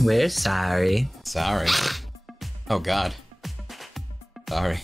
We're sorry. Sorry. Oh God. Sorry.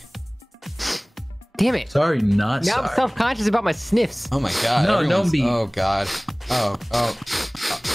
Damn it. Sorry, not Now sorry. I'm self-conscious about my sniffs. Oh my God. No, don't be. Oh God. Oh oh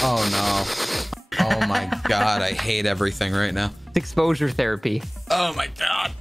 oh no. Oh my God. I hate everything right now. It's exposure therapy. Oh my God.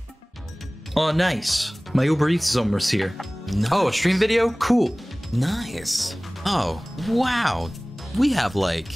Oh, nice. My Uber Eats is almost here. No. Oh, a stream video? Cool. Nice. Oh, wow. We have like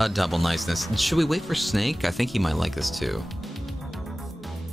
a double niceness. Should we wait for Snake? I think he might like this too.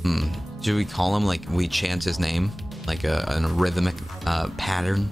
Hmm. Should we call him like we chant his name? Like a, a rhythmic uh, pattern?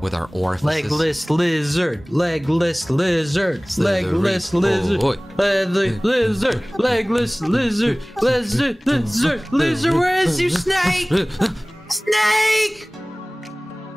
With our orifices? Legless lizard, legless lizard, legless lizard, Oh, legless lizard, legless lizard, lizard, lizard, lizard. Where is you, snake? Snake!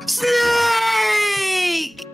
Snake!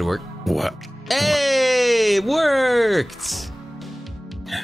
Did it work? What? Hey, it worked!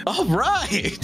All right.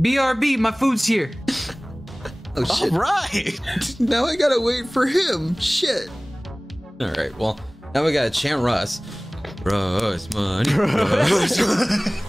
BRB, my food's here. Oh, shit. All right. Now I gotta wait for him. Shit. All right, well, now we gotta chant Russ. Russ money. Russ money.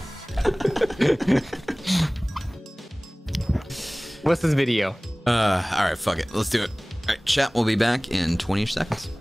What's this video? Uh, all right, fuck it. Let's do it. All right, chat We'll be back in 20 seconds.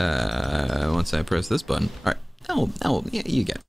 Uh, once I press this button. All right, Oh, oh, yeah, you get. it.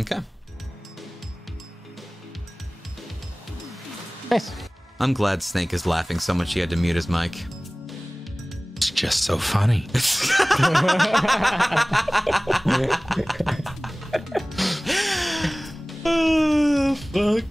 Okay. Nice. I'm glad Snake is laughing so much he had to mute his mic. It's just so funny. Oh, fuck.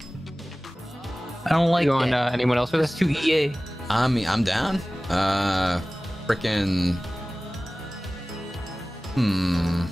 I don't like You on that. uh, anyone else with us? Too EA. I mean, I'm down. Uh, freaking. Hmm.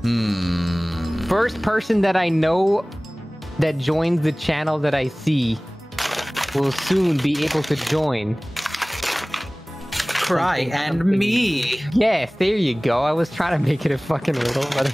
Hmm. First person that I know that joins the channel that I see will soon be able to join. Cry and me. Yes, there you go. I was trying to make it a fucking riddle, but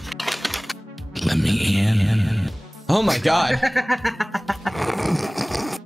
Let me in. Oh my god.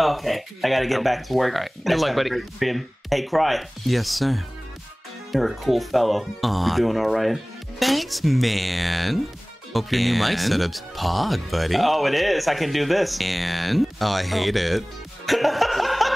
Okay, I gotta get back to work. All right. Good luck, buddy. great. Hey, Cry, yes, sir. you're a cool fellow. Aw. You're doing all right. Thanks, man. Hope your new mic setup's pog, buddy. Oh, it is. I can do this. And oh, I hate it.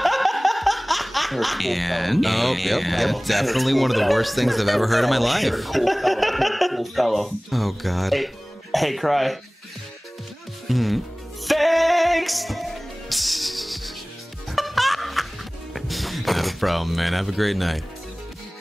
You're a cool And oh, yep, yep, definitely one of the worst things I've ever heard in my life. cool fellow. Cool fellow. Oh god. Hey, hey, Cry. Mhm. Thanks. Not a problem, man. Have a great night.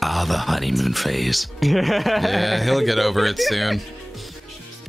Ah, the honeymoon phase. Yeah, he'll get over it soon.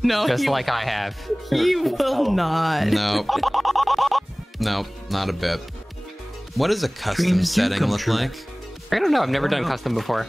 No, just you, like I have. He will not. Nope. Nope, not a bit. What does a custom Dreams setting look true. like? I don't know. I've never done custom before.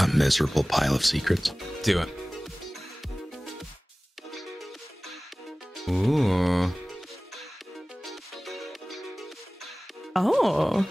A miserable pile of secrets. Do it. Ooh. Oh,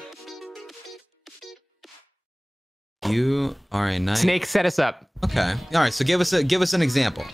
You are a nice Snake, set us up. Okay. All right. So give us a give us an example.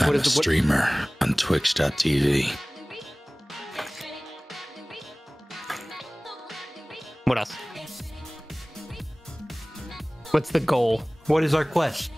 I'm What a the- what- streamer on Twitch.tv. What else? What's the goal? What is our quest?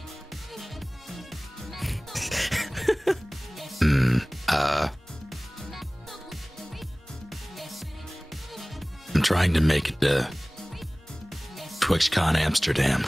Uh I'm trying to make it to TwitchCon Amsterdam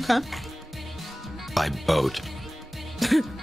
Okay. by boat.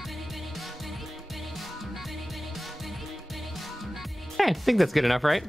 Hey, I think that's good enough, right?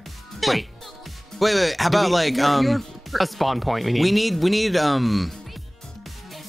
Wait, Wait, wait. How about like um a spawn point we need. we need we need um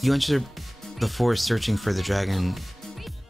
you enter the forest searching for the dragon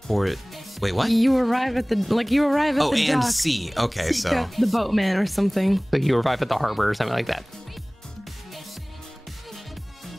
for it. Wait, what? you arrive at the like you arrive at Oh, the and dock. C. Okay, seek so the boatman or something. So you arrive at the harbor or something like that.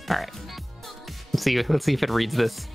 All right. Let's see. Let's see if it reads this.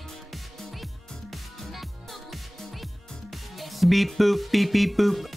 Beep boop, beep beep boop.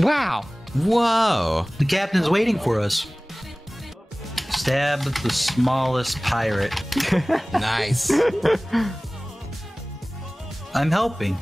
Wow. Whoa. The captain's waiting for us. Stab the smallest pirate. Nice. I'm helping.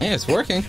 hey, it's working.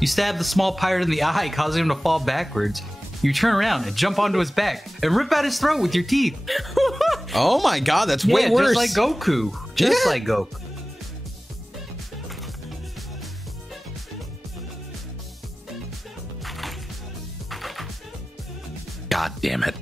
You stab the small pirate in the eye, causing him to fall backwards. You turn around and jump onto his back and rip out his throat with your teeth. Oh my god, that's yeah, way worse. just like Goku. Just Yeah. like Goku. Damn it.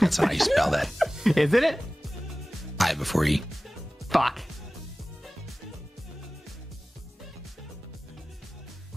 That's not how you spell that. Isn't it? I before E. Fuck.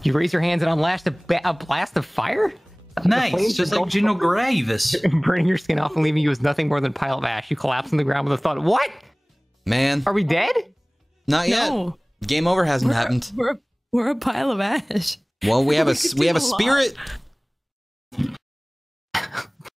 You raise your hands and unlash a, ba- a blast of fire? Nice, flames just are like Gino Gravis. Burning your skin off and leaving you as nothing more than a pile of ash. You collapse on the ground with a thought. What? Man, Are we dead? not yet. No. Game over hasn't happened. We're, we're a pile of ash. Well, we have a We could we do have a a lot. spirit.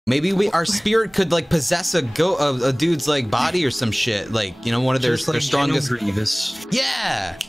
Maybe we our spirit could like possess a go a, a dude's like body or some shit. Like you know, one of their Just like their strongest. Gino Grievous. Yeah.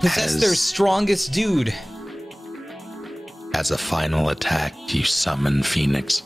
Possess their strongest dude. As a final attack, you summon Phoenix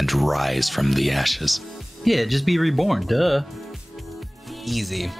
and rise from the ashes. Yeah, just be reborn. Duh. Easy.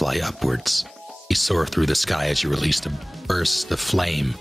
Fly upwards. You soar through the sky as you release a burst of flame.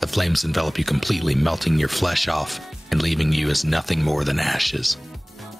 The flames envelop you completely, melting your flesh off and leaving you as nothing more than ashes.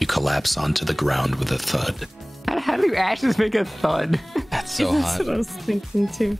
You collapse onto the ground with a thud. How, how do ashes make a thud? That's so That's hot. what I was thinking too.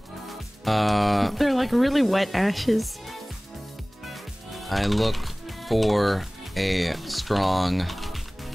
Uh, They're like really wet ashes. I look for a strong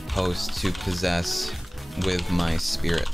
host to possess with my spirit.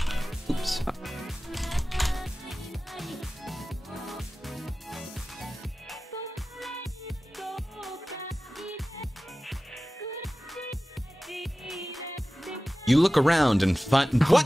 You look around and find what?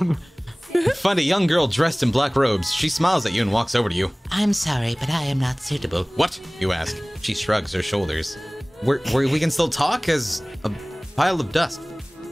find a young girl dressed in black robes. She smiles at you and walks over to you. I'm sorry, but I am not suitable. What? You ask. She shrugs her shoulders. We're, we're, we can still talk as a pile of dust.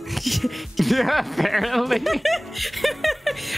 yeah, apparently.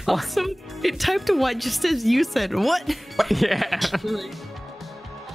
Awesome. It typed what just as you said. What? yeah.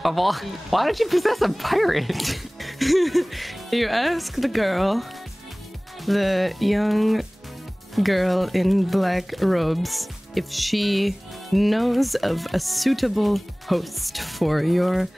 Of all, why did you possess a pirate? You ask the girl, the young girl in black robes, if she knows of a suitable host for your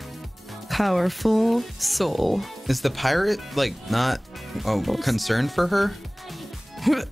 powerful soul. Is the pirate, like, not oh, concerned for her? I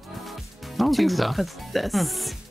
don't think so. Possess.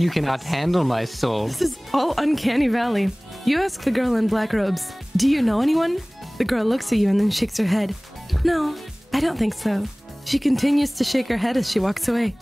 You cannot handle my soul. This is all uncanny valley. You ask the girl in black robes, Do you know anyone? The girl looks at you and then shakes her head. No, I don't think so. She continues to shake her head as she walks away.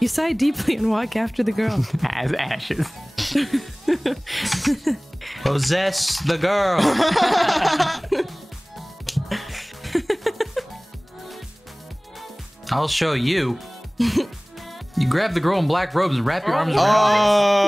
You sigh deeply and walk after the girl. As ashes. Possess the girl. I'll show you. You grab the girl in black robes and wrap your arms oh. around her.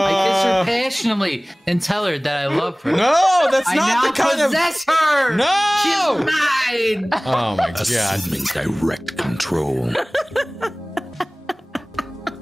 I kiss her uh. passionately and tell her that I love her. No, that's I not now the kind of. possess her. No! She's mine. Oh my god. Assuming direct control.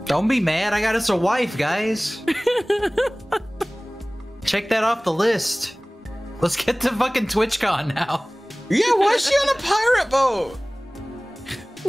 Don't be mad. I got us a wife, guys. Check that off the list. Let's get to fucking TwitchCon now. Yeah, why is she on a pirate boat?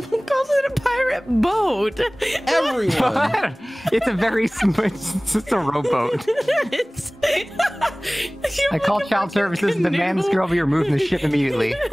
Who calls it a pirate boat? Everyone. it's a very sm- it's just a rowboat. it's. I call child services and demand this girl be removed from the ship immediately.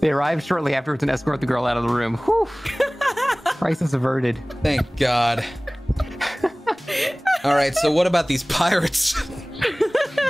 They arrive shortly afterwards and escort the girl out of the room. Whew. Crisis averted. Thank God. All right, so what about these pirates?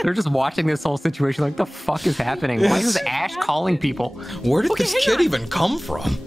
They're just watching this whole situation like, the fuck is happening? Why is Ash calling people? Where did this kid even come from?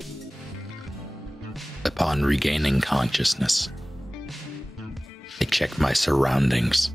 Upon regaining consciousness, I check my surroundings.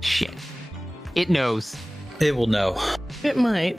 Shit. It knows. It will know. It might.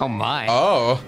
Oh my. Oh.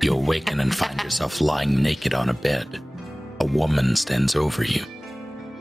You awaken and find yourself lying naked on a bed. A woman stands over you.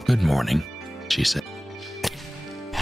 Good morning, she said.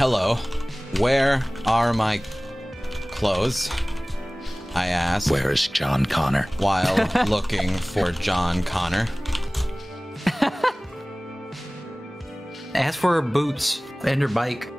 Hello. Where are my clothes? I asked Where is John Connor? while looking for John Connor. Ask for her boots and her bike.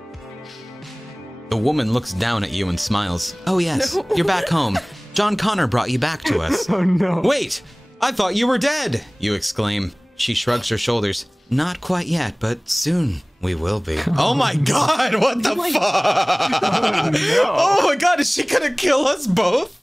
The woman looks down at you and smiles. Oh, yes, you're back home. John Connor brought you back to us. Oh no. Wait, I thought you were dead, you exclaim. She shrugs her shoulders. Not quite yet, but soon we will be. Oh my god, what the oh fuck? Oh my god, is she gonna kill us both?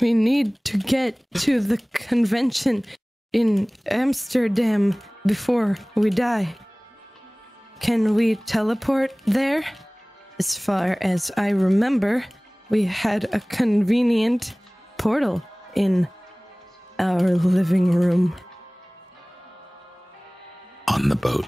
We need to get to the convention in Amsterdam before we die. Can we teleport there? As far as I remember, we had a convenient portal in our living room. On the boat.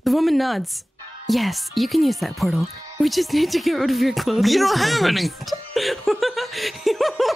The woman nods. Yes, you can use that portal. We just need to get rid of your clothing. You don't have any.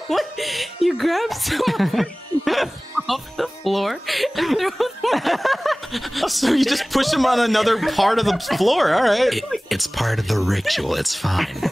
what? You grab someone off the floor and throw them So you just push them on another part of the floor, alright. It, it's part of the ritual. It's fine.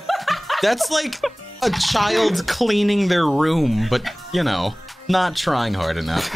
That's like a child cleaning their room, but you know, not trying hard enough.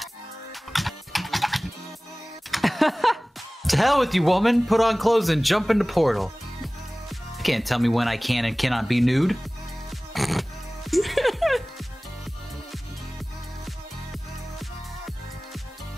To hell with you, woman. Put on clothes and jump into portal. You can't tell me when I can and cannot be nude.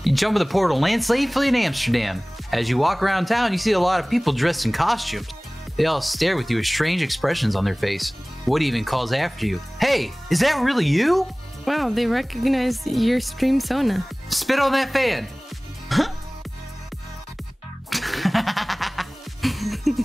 you jump in the portal, land safely in Amsterdam. As you walk around town, you see a lot of people dressed in costumes. They all stare with you with strange expressions on their face. Woody even calls after you. Hey, is that really you? Wow, they recognize your stream Sona. Spit on that fan. Huh?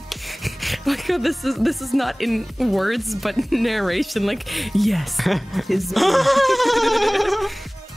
Like how this is this is not in words but narration. Like, yes, it is me.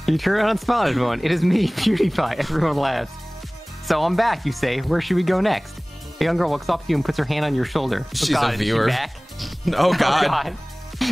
You turn around and smile at everyone. It is me, PewDiePie. Everyone laughs. So I'm back, you say. Where should we go next? A young girl walks up to you and puts her hand on your shoulder. Oh, She's a God, is she viewer. back? Oh Oh god, god.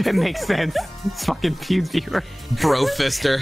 It makes sense. It's fucking Pew's viewer. bro fister.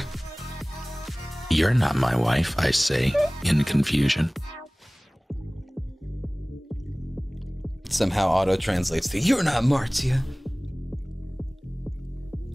You're not my wife, I say, in confusion. Somehow auto translates to "You're not Marzia."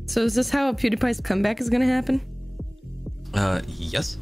So is this how a PewDiePie's comeback is gonna happen? Uh, yes.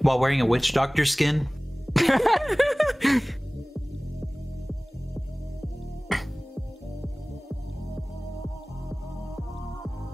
While wearing a witch doctor skin.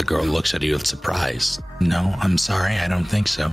girl looks at you with surprise. No, I'm sorry, I don't think so.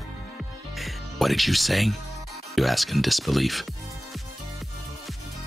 What did you say? You ask in disbelief.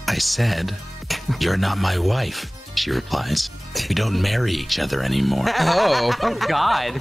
I said, You're not my wife, she replies. We don't marry each other anymore. Oh, Oh god.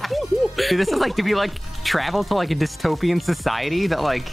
Dude, this is like to be like travel to like a dystopian society that like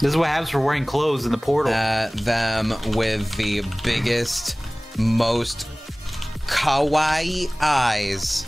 This is what happens for wearing clothes in the portal. at them with the biggest, most kawaii eyes,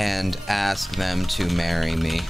and ask them to marry me.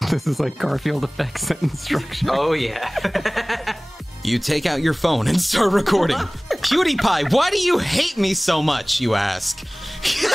this is like Garfield effects sentence structure. oh yeah. You take out your phone and start recording. PewDiePie, why do you hate me so much? You ask. he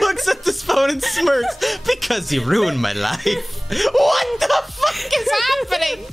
looks at this phone and smirks because you ruined my life. What the fuck is happening?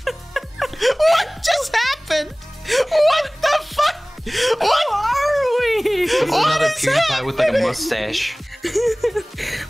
What just happened? What the fuck? What Are we? There's another is PewDiePie with like a mustache.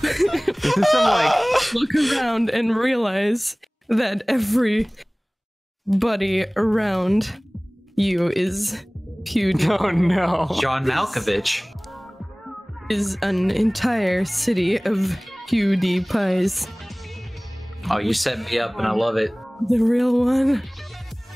This is some like ah. Look around and realize that everybody around you is PewDiePie. Oh no. John Malkovich. Is an entire city of PewDiePies. Oh, you set me up and I love it. The real one.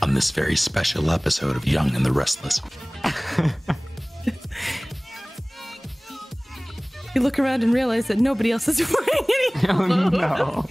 On this very special episode of Young and the Restless. You look around and realize that nobody else is wearing any Oh no.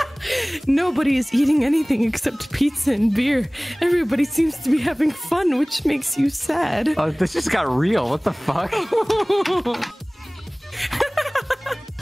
Nobody is eating anything except pizza and beer. Everybody seems to be having fun, which makes you sad. Oh, this just got real. What the fuck?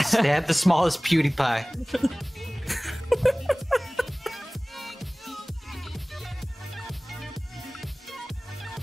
Stab the smallest PewDiePie.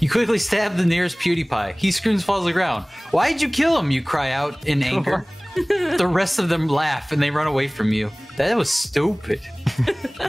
You quickly stab the nearest PewDiePie. He screams, falls to the ground. Why'd you kill him? You cry out in anger. the rest of them laugh and they run away from you. That was stupid.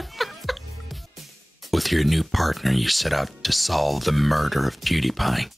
With your new partner, you set out to solve the murder of PewDiePie.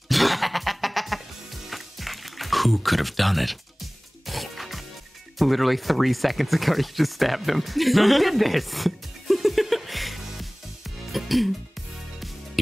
Who could have done it? Literally three seconds ago, you just stabbed him. Who did this?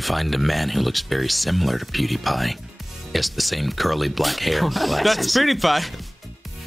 You find a man who looks very similar to PewDiePie. He has the same curly black hair and That's glasses. PewDiePie.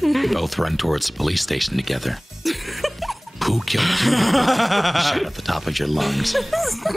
They both run towards the police station together. Who killed you? Shout at the top of your lungs.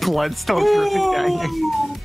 Blood still dripping down you.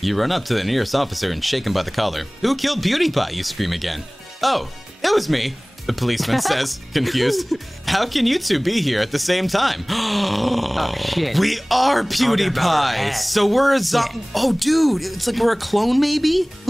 You run up to the nearest officer and shake him by the collar. Who killed PewDiePie? You scream again. Oh, it was me, the policeman says, confused. How can you two be here at the same time? Oh shit. We are about PewDiePie. So we're a zo- Oh, dude, it's like we're a clone, maybe?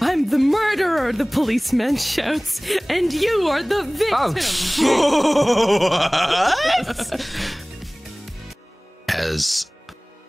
I'm the murderer, the policeman shouts, and you are the victim. Oh, what? As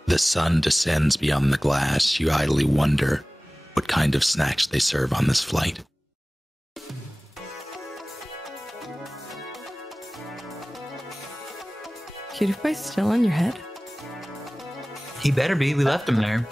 the sun descends beyond the glass, you idly wonder what kind of snacks they serve on this flight. PewDiePie's still on your head? He better be. We left him there.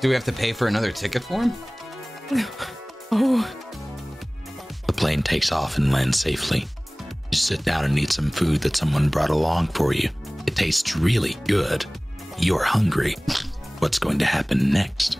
Do we have to pay for another ticket for him? Oh, The plane takes off and lands safely. You sit down and eat some food that someone brought along for you. It tastes really good. You're hungry. What's going to happen next?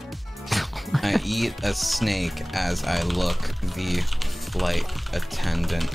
I eat a snake as I look the flight attendant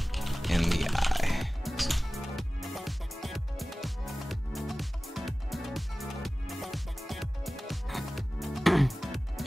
in the eye.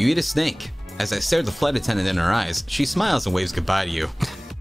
You eat a snake. As I stare the flight attendant in her eyes, she smiles and waves goodbye to you.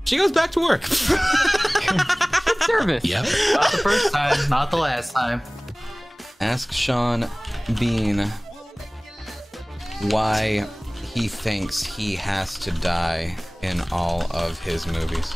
She goes back to work. service. Yep. Not the first time, not the last time. Ask Sean Bean why he thinks he has to die in all of his movies.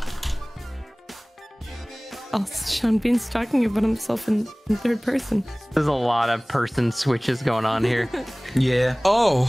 oh, Sean Bean's talking about himself in, in third person. There's a lot of person switches going on here. Yeah. Oh,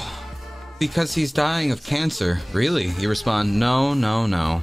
because he's dying of cancer. Really? You respond, no, no, no.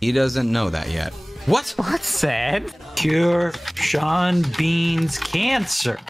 He doesn't know that yet. What? That's sad. Cure Sean Bean's cancer.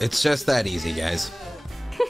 It's just that easy, guys.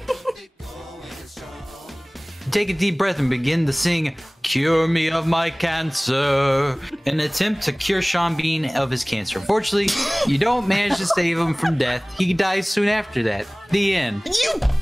Take a deep breath and begin to sing Cure Me of My Cancer. An attempt to cure Sean Bean of his cancer. Unfortunately, you don't manage to save him from death. He dies soon after that. The end. You. you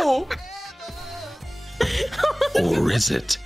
no! Or is it?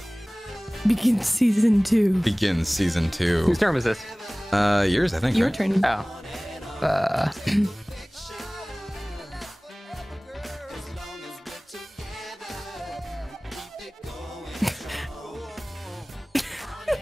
Begin season two. Begins season two. Whose turn was this? Uh, yours, I think. Your right? turn. Oh. Uh.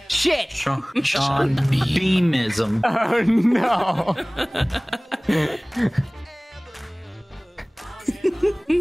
Shit! Sean, Sean Beamism. Oh no!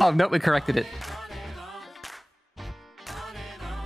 Oh no, we corrected it.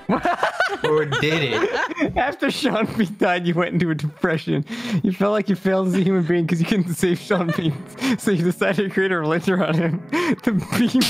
Or did it? After Sean Bean died, you went into a depression. You felt like you failed as a human being because you couldn't save Sean Bean, so you decided to create a religion on him. The Beam,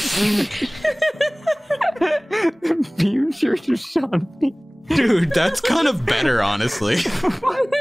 the Beam Church of Sean Bean. Dude, that's kind of better, honestly. What?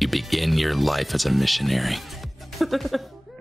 You begin your life as a missionary.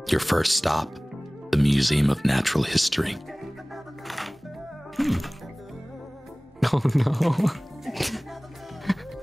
Your first stop, the Museum of Natural History. Hmm. Oh no.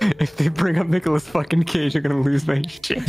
if they bring up Nicholas fucking Cage, I'm gonna lose my shit.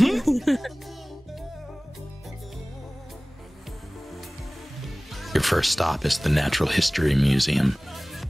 Your first stop is the Natural History Museum.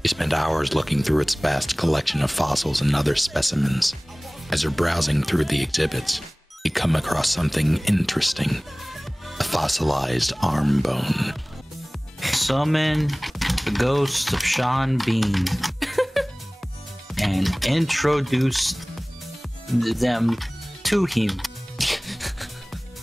You spend hours looking through its vast collection of fossils and other specimens. As you're browsing through the exhibits, you come across something interesting a fossilized arm bone. Summon the ghost of Sean Bean and introduce them to him.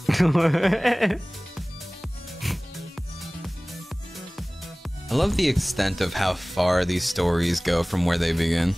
I love the extent of how far these stories go from where they begin.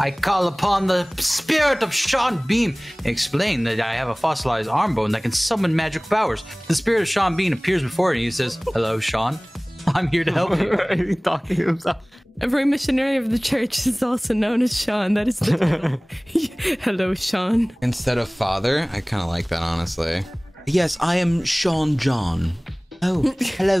I call upon the spirit of Sean Bean. Explain that I have a fossilized arm bone that can summon magic powers. The spirit of Sean Bean appears before it and he says, Hello, Sean. I'm here to help you. He's talking to himself. Every missionary of the church is also known as Sean. That is the title. Hello, Sean. Instead of father, I kind of like that, honestly. Yes, I am Sean John. Oh, hello,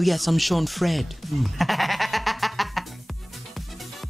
yes, I'm Sean Fred.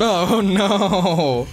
oh no!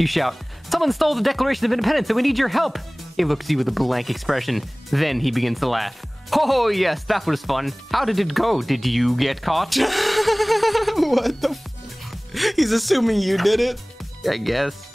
You shout, Someone stole the Declaration of Independence and we need your help! He looks at you with a blank expression. Then he begins to laugh. Oh, yes, that was fun. How did it go? Did you get caught? what the? F- He's assuming you did it. I guess.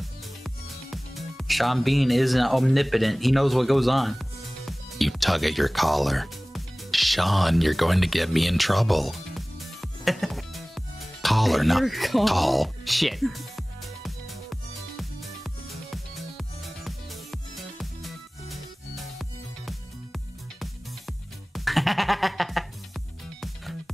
Sean Bean isn't omnipotent. He knows what goes on. You tug at your collar. Sean, you're going to get me in trouble. collar, not call. Shit.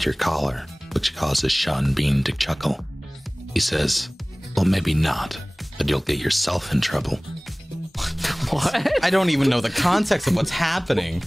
At your collar, which causes Sean Bean to chuckle. He says, Well, maybe not, but you'll get yourself in trouble. What? I don't even know the context of what's happening.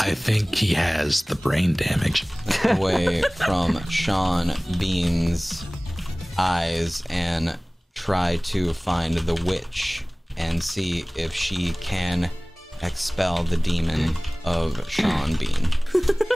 I think he has the brain damage. Away from Sean Bean's eyes and try to find the witch and see if she can expel the demon of Sean Bean.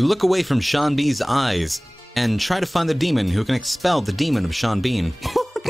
You look away from Sean B's eyes and try to find the demon who can expel the demon of Sean Bean.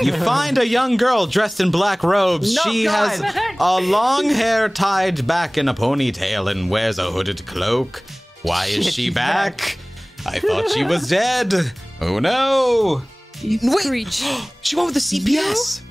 You find a young girl dressed in black robes. No, she God. has a long hair tied back in a ponytail and wears a hooded cloak. Why is she she's back? I thought she was dead. Oh no. You Wait. screech. She went with the CPS.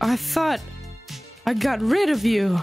I thought I got rid of you.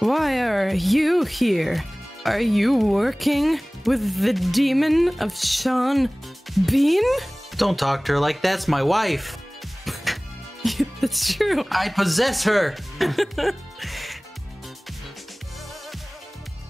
Why are you here? Are you working with the demon of Sean Bean? Don't talk to her like that's my wife. That's true. I possess her.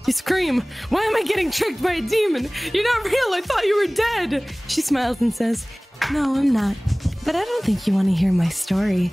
You scream, Why am I getting tricked by a demon? You're not real. I thought you were dead. She smiles and says, No, I'm not. But I don't think you want to hear my story.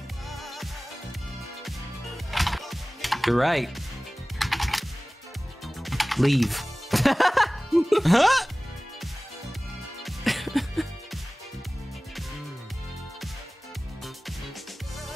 You're right. Leave.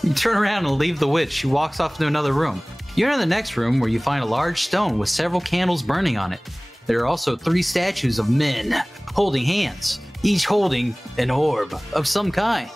you turn around and leave the witch. She walks off into another room. You enter the next room where you find a large stone with several candles burning on it. There are also three statues of men holding hands, each holding an orb of some kind.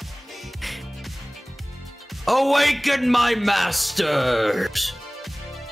Awaken my masters!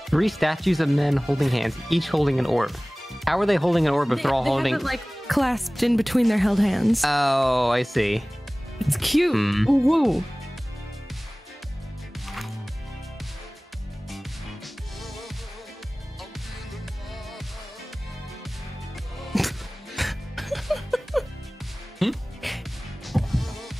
Three statues of men holding hands, each holding an orb. How are they holding an orb if they're all they holding? have it like clasped in between their held hands. Oh, I see. it's cute. Hmm. Ooh, woo.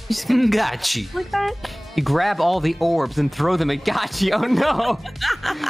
Gotcha. Like that? You grab all the orbs and throw them at Gachi. Oh no!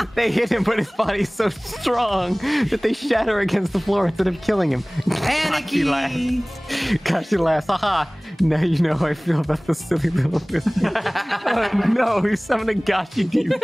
they hit him, but his body's so strong that they shatter against the floor instead of killing him. Gachi laughs. Panicky! Gachi laughs. Haha! Now you know how I feel about the silly little biscuit. oh no! He summoned a Gachi demon.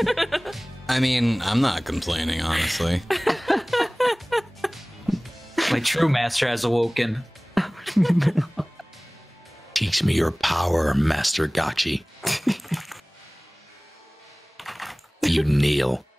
I mean, I'm not complaining, honestly. My true master has awoken. Teach me your power, Master Gachi. You kneel.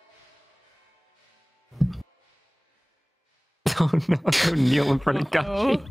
Oh no! Don't kneel in front of Gachi.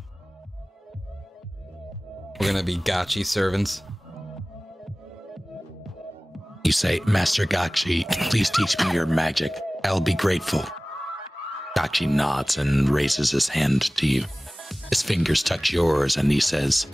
We're gonna be Gachi servants. You say, Master Gachi, please teach me your magic. I'll be grateful. Gachi nods and raises his hand to you. His fingers touch yours, and he says,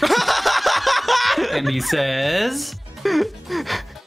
And he says,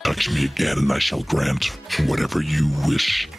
Touch me again, and I shall grant whatever you wish.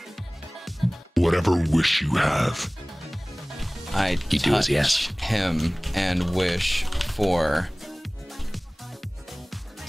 Whatever wish you have. I You do as he asks. touch him and wish for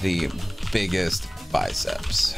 the biggest biceps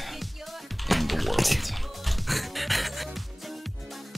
in the world.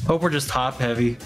Hope we're just top heavy.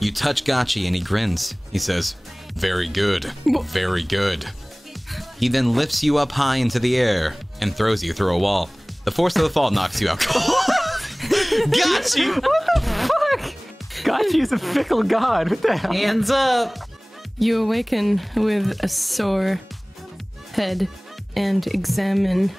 You touch Gachi and he grins. He says, Very good. Very good. He then lifts you up high into the air and throws you through a wall. The force of the fall knocks you out. Gachi! God, is a fickle god. What the hell? Hands up. You awaken with a sore head and examine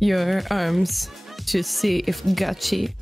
your arms to see if Gachi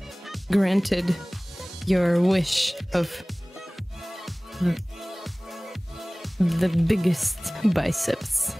granted your wish of the biggest biceps.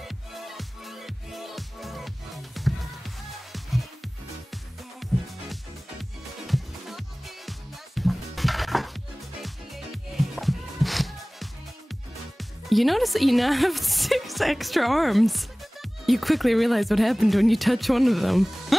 You notice that you now have six extra arms. You quickly realize what happened when you touch one of them.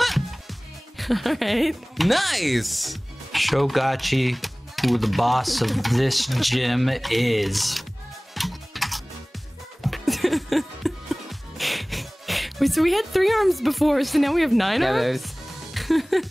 All right. Nice! Show Gachi who the boss of this gym is. Wait, so we had three arms before, so now we have nine Yeah, arms?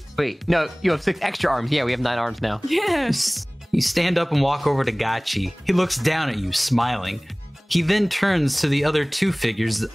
Wait, no, you have six extra arms. Yeah, we have nine arms now. Yes. You stand up and walk over to Gachi. He looks down at you, smiling. He then turns to the other two figures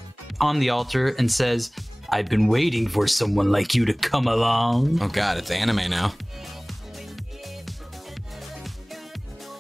on the altar and says, I've been waiting for someone like you to come along. Oh god, it's anime now.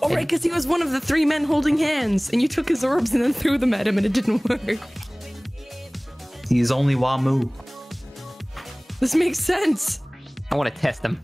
Oh, right, because he was one of the three men holding hands, and you took his orbs and then threw them at him, and it didn't work. He's only Wamuu. This makes sense. I want to test them.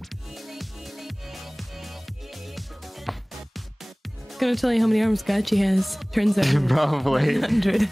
Gonna tell you how many arms Gachi has. Turns out Probably. 100.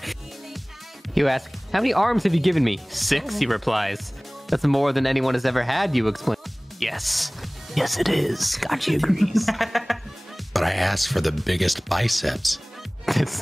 You ask, How many arms have you given me? Six, he oh. replies. That's more than anyone has ever had, you explain. Yes. Yes, it is. Gachi agrees. But I asked for the biggest biceps.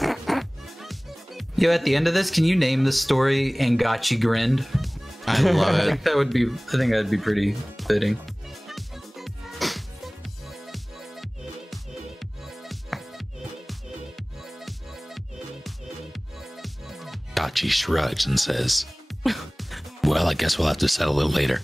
Yo, at the end of this, can you name the story and Gachi grinned? I love I it. think that would be I think that'd be pretty fitting. Gachi shrugs and says, Well, I guess we'll have to settle it later.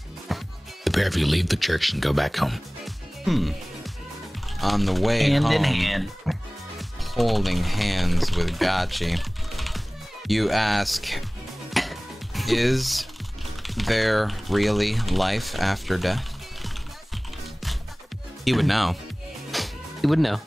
The pair of you leave the church and go back home. Hmm. On the way Hand home, in hand. holding hands with Gachi, you ask, Is there really life after death? He would know. He wouldn't know.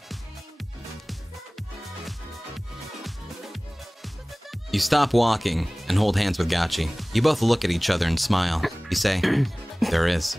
You stop walking and hold hands with Gachi. You both look at each other and smile. You say, There is.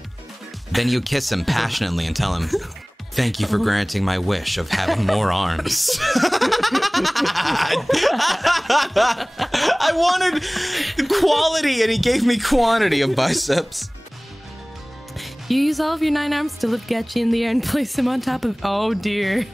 Then you kiss him passionately and tell him, Thank you for granting my wish of having more arms. I wanted quality and he gave me quantity of biceps. You use all of your nine arms to lift Gachi in the air and place him on top of. Oh dear.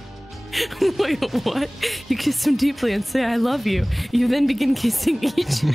Wait, what? You kiss him deeply and say, I love you. You then begin kissing each.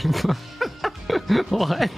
What?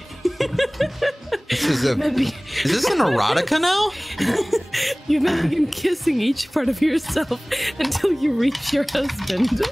This is a be- Is this an erotica now? you then begin kissing each part of yourself until you reach your husband.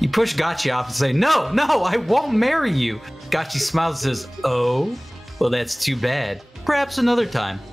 You push Gachi off and say, No, no, I won't marry you. Gachi smiles and says, Oh, well, that's too bad. Perhaps another time.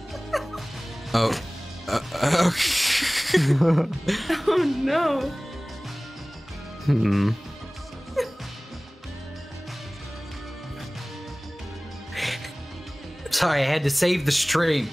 Oh, Oh oh no. Hmm. Sorry, I had to save the stream.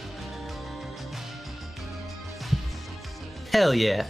Hell yeah.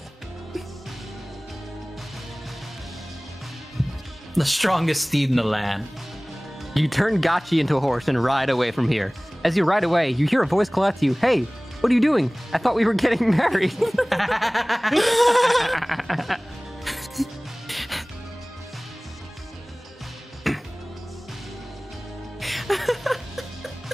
The strongest steed in the land. You turn Gachi into a horse and ride away from here. As you ride away, you hear a voice call out to you, Hey, what are you doing? I thought we were getting married.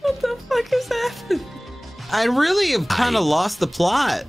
What the fuck is happening? I really have kind of lost the plot.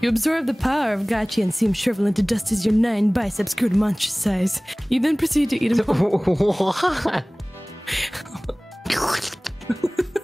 You absorb the power of Gachi and see him shrivel into dust as your nine biceps grew to monstrous size. You then proceed to eat him. what?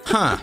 Huh.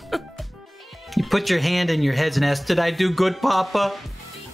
You put your hand in your head and ask, Did I do good, Papa?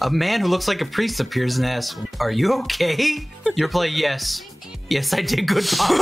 A man who looks like a priest appears and asks, Are you okay? You reply, Yes. Yes, I did good, Papa.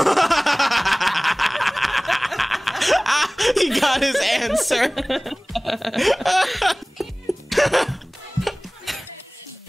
he got his answer.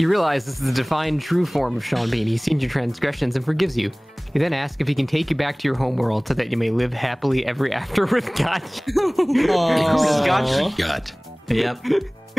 You realize this is the defined true form of Sean Bean. He's seen your transgressions and forgives you. You then ask if he can take you back to your homeworld so that you may live happily ever after with Gachi. Gachi. Gut. yep.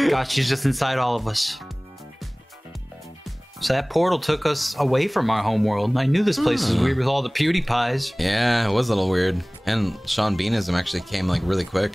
Gosh, she's just inside all of us. So that portal took us away from our homeworld. I knew this place was hmm. weird with all the PewDiePies. Yeah, it was a little weird. And Sean Beanism actually came like really quick.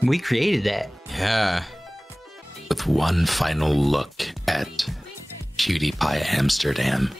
We created that. Yeah. With one final look at PewDiePie Amsterdam.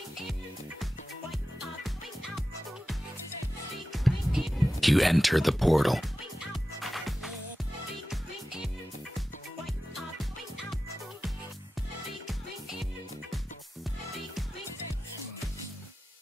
You enter the portal.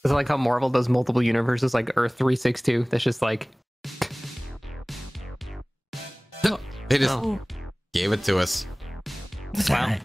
Is it like how Marvel does multiple universes like Earth 362? That's just like, No, They just oh, gave it to us. Wow.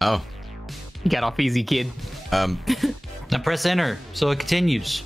Oh. You got off easy, kid. Um Now press enter so it continues.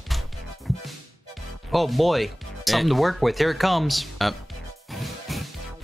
Oh boy, something to work with. Here it comes. uh,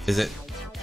Is it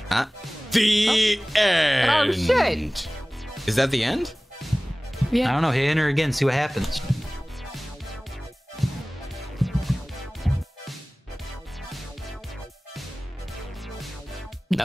Huh? The end. Oh, shit. Is that the end? Yeah. I don't know. Hit enter again. See what happens.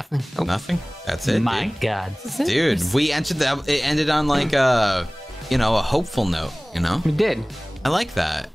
Nothing. Oh, Nothing. That's it. My dude. God. Dude, we entered that it ended on like a you know, a hopeful note, you know? we did. I like that.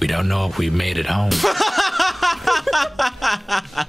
We don't know if we made it home.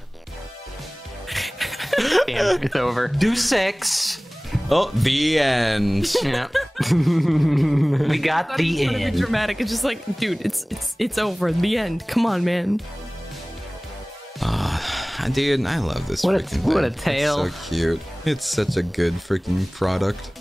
Damn, it's over. Do six. Oh, the end. Yeah. We got the It's not even end. dramatic. It's just like, dude, it's it's it's over. The end. Come on, man. Ah. Dude, I love this What a- freaking what a tale. It's so cute. It's such a good freaking product.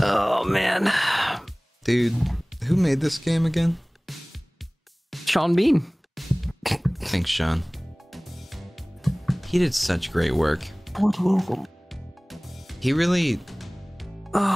Oh man. Dude, who made this game again? Sean Bean. Thanks, Sean. He did such great work. He really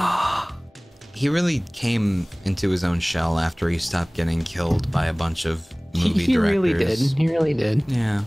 He really came into his own shell after he stopped getting killed by a bunch of movie he directors. really did. He really did. Yeah.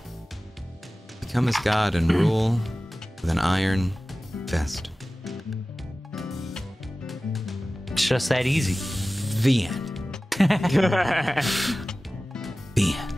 Become as god and rule with an iron fist. It's just that easy. The end. the end.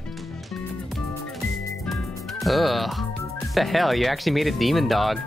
Ugh. The hell? You actually made a demon dog.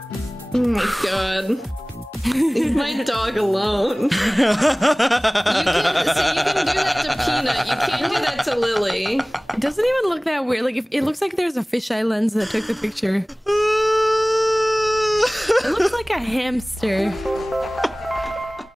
Oh my god. Leave my dog alone. you can, so you can do that to Peanut. You can't do that to Lily. It doesn't even look that weird. Like if it looks like there's a fisheye lens that took the picture. It looks like a hamster.